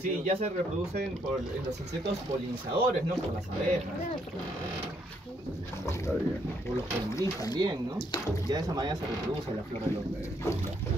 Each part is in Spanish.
Sí, ya se reproducen por los insectos polinizadores, ¿no? Por las abejas. Por los colibríes también, ¿no? Ya de esa manera se reproduce la flora local.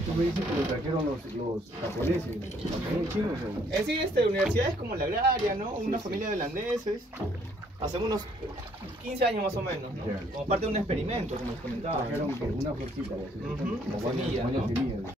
Tú me dices que lo trajeron los, los japoneses. ¿Japoneses chinos o? En eh, sí, este, universidades como la agraria, ¿no? Una familia de holandeses. Hace unos 15 años más o menos, ¿no? Como parte de un experimento, como les comentaba. Trajeron que una florcita, así, Ujú, como semillas, ¿no? semillas.